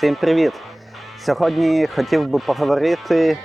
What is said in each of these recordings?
Всім привіт! Сьогодні хотів би поговорити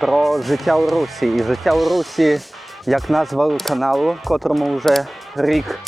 про життя у Русі. І життя у Русі як назва каналу, котрому вже рік.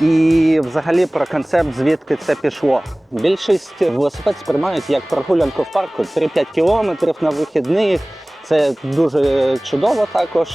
І взагалі про концепт, звідки це пішло. Більшість велосипед сприймають як прогулянку в парку 3-5 кілометрів на вихідних. Це дуже чудово також,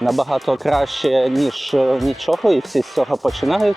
набагато краще, ніж нічого, і всі з цього починають.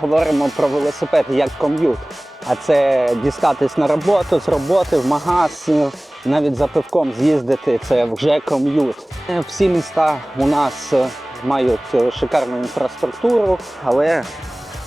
Поговоримо про велосипед як ком'ют. А це дістатись на роботу, з роботи, в магаз, е, навіть за пивком з'їздити це вже ком'ют. Е, Всі міста у нас е, мають шикарну інфраструктуру, але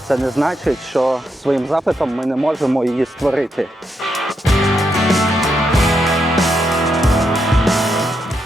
це не значить, що своїм запитом ми не можемо її створити.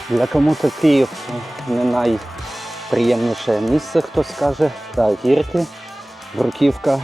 Для кому-то Київ не найприємніше місце, хто скаже. Так, гірки, бруківка,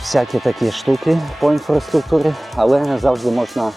всякі такі штуки по інфраструктурі, але завжди можна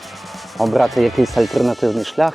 обрати якийсь альтернативний шлях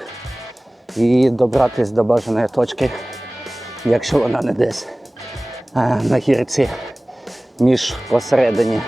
і добратись до бажаної точки, якщо вона не десь а, на гірці між посередині.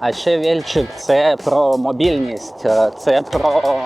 А ще Вельчик це про мобільність, е, це про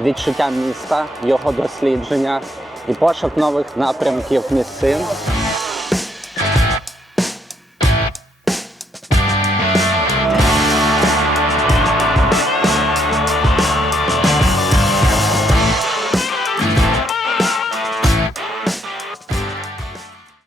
відчуття міста, його дослідження і пошук нових напрямків місцин.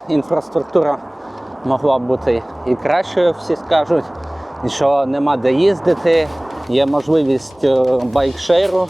Інфраструктура могла б бути і кращою, всі скажуть, що нема де їздити. Є можливість е, байкшеру,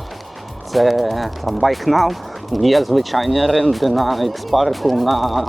це там байкнав. Є звичайні оренди на X-парку, на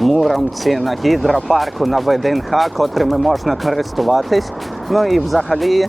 Муромці, на гідропарку, на ВДНХ, котрими можна користуватись. Ну і взагалі е,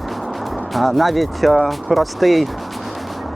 навіть е, простий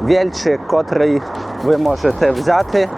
вельчик, котрий ви можете взяти,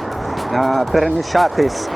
е, переміщатись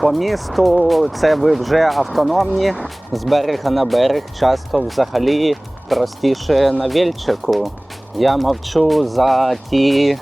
по місту, це ви вже автономні. З берега на берег часто взагалі простіше на вельчику. Я мовчу за ті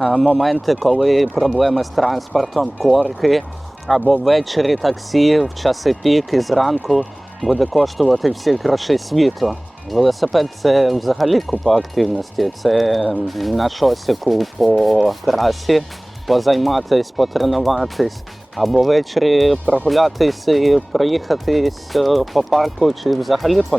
моменти, коли проблеми з транспортом, корки або ввечері таксі в часи пік і зранку буде коштувати всіх грошей світу. Велосипед це взагалі купа активності. Це на шосіку по трасі позайматись, потренуватись, або ввечері прогулятись і проїхатись е, по парку чи взагалі по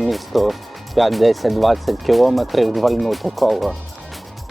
місту 5, 10, 20 кілометрів вальнути коло.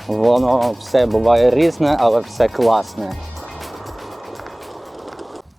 Воно все буває різне, але все класне.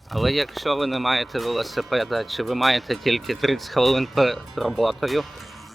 Але якщо ви не маєте велосипеда, чи ви маєте тільки 30 хвилин перед роботою,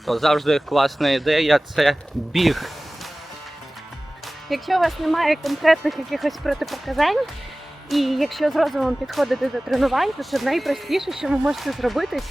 то завжди класна ідея це біг. Якщо у вас немає конкретних якихось протипоказань, і якщо з розумом підходити до тренувань, то це найпростіше, що ви можете зробити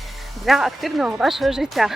для активного вашого життя.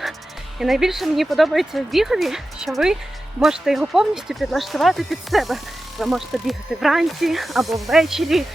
І найбільше мені подобається в бігові, що ви можете його повністю підлаштувати під себе. Ви можете бігати вранці або ввечері.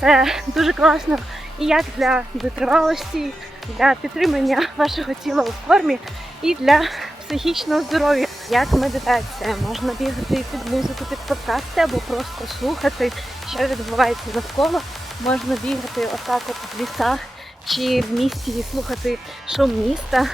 Це дуже класно і як для витривалості, для підтримання вашого тіла у формі і для психічного здоров'я. Як медитація, можна бігати під музику, під подкасти або просто слухати, що відбувається навколо. Можна бігати отак от в лісах чи в місті і слухати шум міста.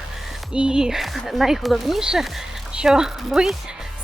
І найголовніше, що ви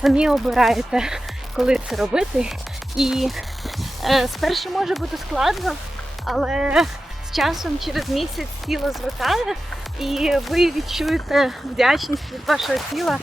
самі обираєте, коли це робити. І е, спершу може бути складно, але з часом через місяць тіло звикає, і ви відчуєте вдячність від вашого тіла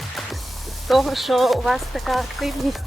з того, що у вас така активність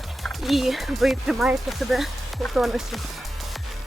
і ви тримаєте себе у тонусі.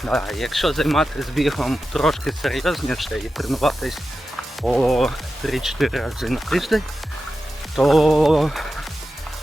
Да, якщо займатися бігом трошки серйозніше і тренуватись по 3-4 рази на тиждень, то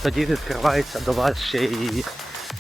тоді відкривається до вас ще і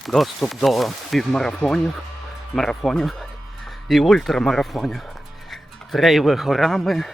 доступ до півмарафонів, марафонів і ультрамарафонів, трейли горами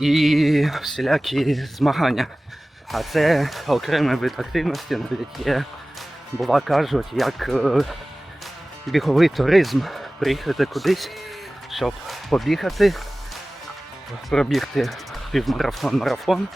і всілякі змагання. А це окремий вид активності, навіть є, бува кажуть, як е, біговий туризм. Приїхати кудись, щоб побігати, пробігти півмарафон, марафон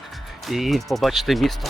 і побачити місто.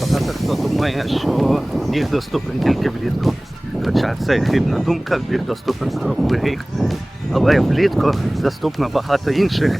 Багато хто думає, що біг доступен тільки влітку. Хоча це хибна думка, біг доступен здоровий рік. Але влітку доступно багато інших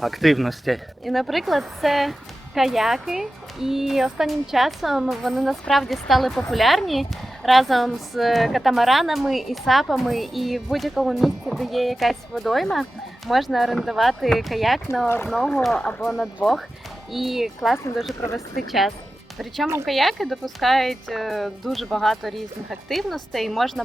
активностей. І, наприклад, це каяки, і останнім часом вони насправді стали популярні разом з катамаранами і сапами. І в будь-якому місці, де є якась водойма, можна орендувати каяк на одного або на двох і класно дуже провести час. Причому каяки допускають е, дуже багато різних активностей. Можна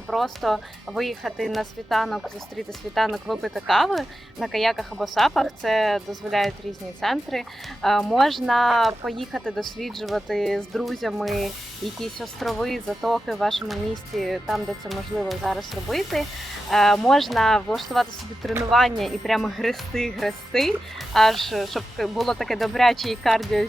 просто виїхати на світанок, зустріти світанок, випити кави на каяках або сапах. Це дозволяють різні центри. Е, Можна поїхати досліджувати з друзями якісь острови, затоки в вашому місті, там де це можливо зараз робити. Е, Можна влаштувати собі тренування і прямо грести, аж щоб було таке добряче і кардіо і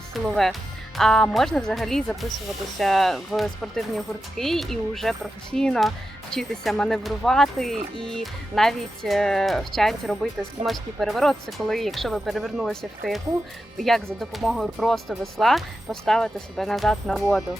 силове. А можна взагалі записуватися в спортивні гуртки і вже професійно вчитися маневрувати і навіть е, вчать робити ескімоський переворот. Це коли, якщо ви перевернулися в каяку, як за допомогою просто весла поставити себе назад на воду.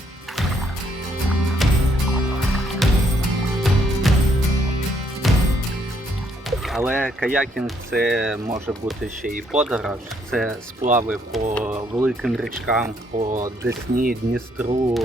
Але каякінг це може бути ще і подорож. Це сплави по великим річкам, по Десні, Дністру,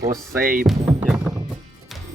по Сейпу.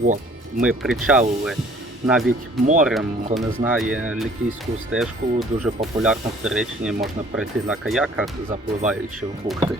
От, ми причалили навіть морем, хто не знає лікійську стежку, дуже популярно в Туреччині, можна пройти на каяках, запливаючи в бухти.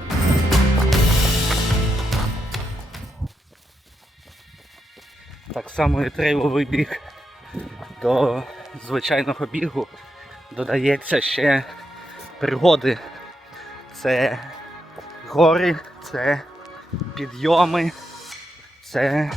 Так само і трейловий біг до звичайного бігу додається ще пригоди. Це гори, це підйоми, це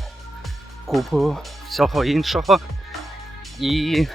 купу всього іншого. І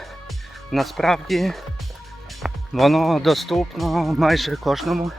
насправді воно доступно майже кожному,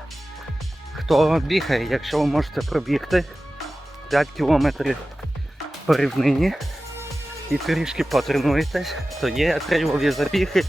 хто бігає. Якщо ви можете пробігти 5 кілометрів по рівнині і трішки потренуєтесь, то є трейлові забіги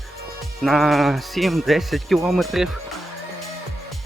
на 7-10 кілометрів,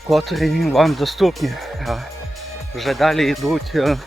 котрі вам доступні. А вже далі йдуть е,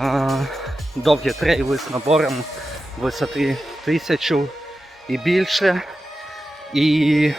а, довгі трейли з набором висоти тисячу і більше. І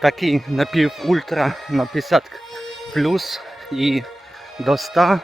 такий напів-ультра на 50 плюс і до 100.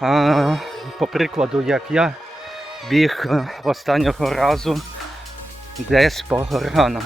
А, по прикладу, як я біг останнього разу десь по горганам.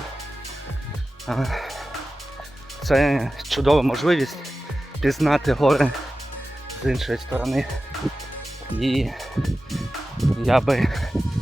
Це чудова можливість пізнати гори з іншої сторони. І я би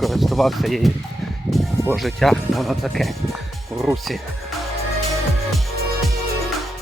користувався її, бо життя воно таке в русі.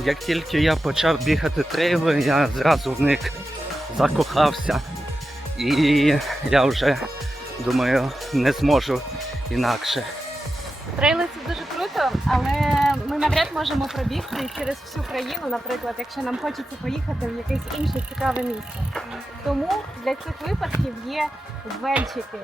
Як тільки я почав бігати трейли, я зразу в них закохався. І я вже думаю не зможу інакше. Трейли це дуже круто, але навряд можемо пробігти через всю країну, наприклад, якщо нам хочеться поїхати в якесь інше цікаве місце. Тому для цих випадків є вельчики.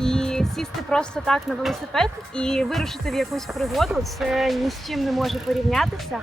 І сісти просто так на велосипед і вирушити в якусь пригоду це ні з чим не може порівнятися.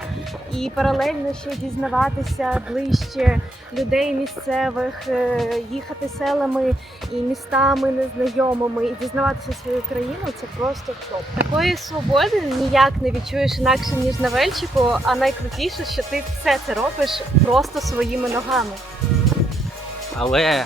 І паралельно ще дізнаватися ближче людей місцевих, е, їхати селами і містами незнайомими і дізнаватися свою країну це просто топ. Такої свободи ніяк не відчуєш інакше ніж на вельчику, а найкрутіше, що ти все це робиш просто своїми ногами. Але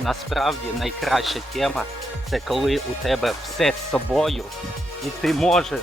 насправді найкраща тема це коли у тебе все з собою, і ти можеш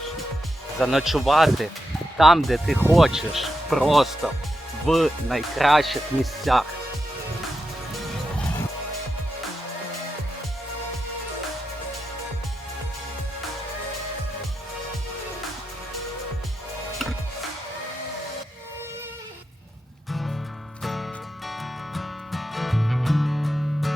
заночувати там, де ти хочеш, просто в найкращих місцях.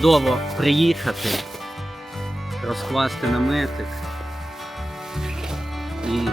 Чудово приїхати, розкласти наметик і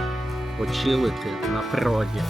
почилити на природі.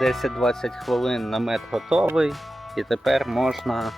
10-20 хвилин намет готовий, і тепер можна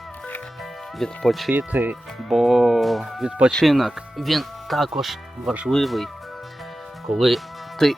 відпочити, бо відпочинок він також важливий, коли ти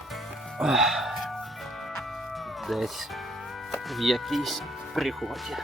десь в якійсь пригоді.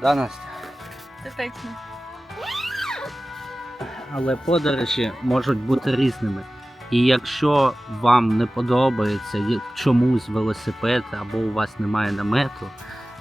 Да, Настя? Це точно. Але подорожі можуть бути різними. І якщо вам не подобається чомусь велосипед або у вас немає намету,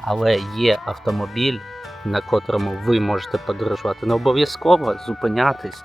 але є автомобіль, на котрому ви можете подорожувати, не обов'язково зупинятись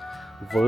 в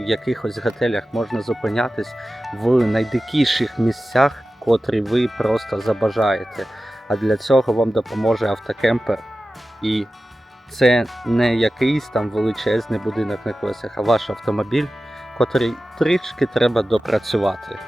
якихось готелях, можна зупинятись в найдикіших місцях, котрі ви просто забажаєте. А для цього вам допоможе автокемпер. І це не якийсь там величезний будинок на колесах, а ваш автомобіль, котрий трішки треба допрацювати.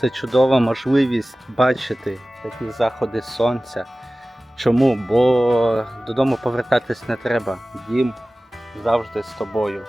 Це чудова можливість бачити такі заходи сонця. Чому? Бо додому повертатись не треба. Дім завжди з тобою.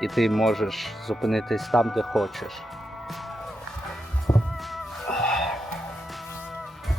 І ти можеш зупинитись там, де хочеш.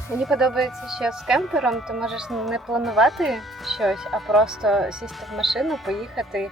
Мені подобається, що з кемпером ти можеш не планувати щось, а просто сісти в машину, поїхати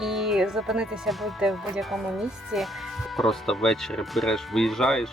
і зупинитися будь-де в будь-якому місці. просто ввечері береш, виїжджаєш.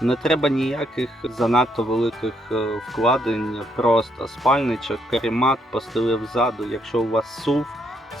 Не треба ніяких занадто великих е, вкладень, просто спальничок, каремат постелив ззаду. Якщо у вас сув,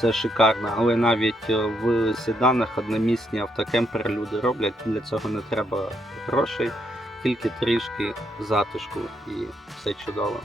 це шикарно, але навіть е, в седанах одномісні автокемпери люди роблять. Для цього не треба грошей, тільки трішки затишку і все чудово.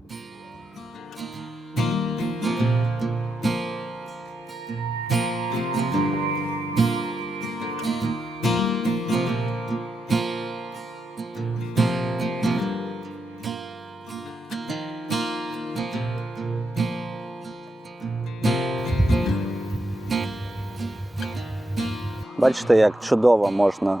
Бачите, як чудово можна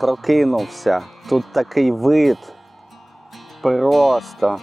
прокинувся. Тут такий вид просто.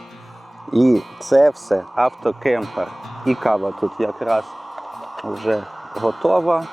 І це все автокемпер. І кава тут якраз вже готова.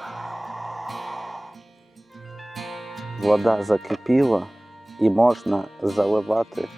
Вода закипіла і можна заливати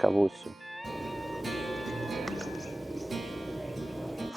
кавусю.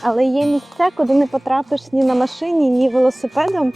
Але є місця, куди не потрапиш ні на машині, ні велосипедом.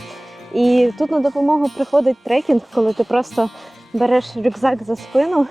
І тут на допомогу приходить трекінг, коли ти просто береш рюкзак за спину,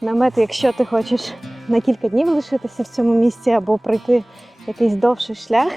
намет, якщо ти хочеш на кілька днів лишитися в цьому місці або пройти якийсь довший шлях,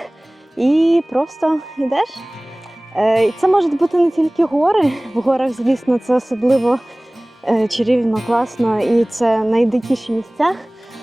і просто йдеш. Е, І це можуть бути не тільки гори. В горах, звісно, це особливо е, чарівно, класно, і це найдикіші місця.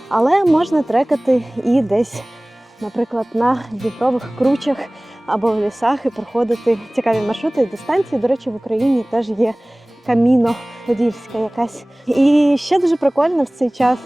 Але можна трекати і десь наприклад, на вітрових кручах або в лісах і проходити цікаві маршрути і дистанції. До речі, в Україні теж є каміно подільська якась. І ще дуже прикольно в цей час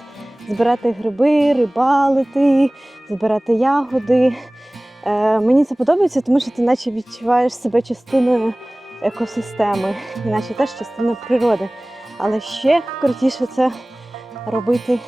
збирати гриби, рибалити, збирати ягоди. Е, мені це подобається, тому що ти наче відчуваєш себе частиною екосистеми, іначе теж частиною природи. Але ще крутіше це робити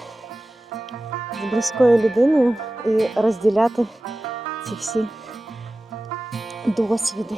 з близькою людиною і розділяти ці всі досвіди.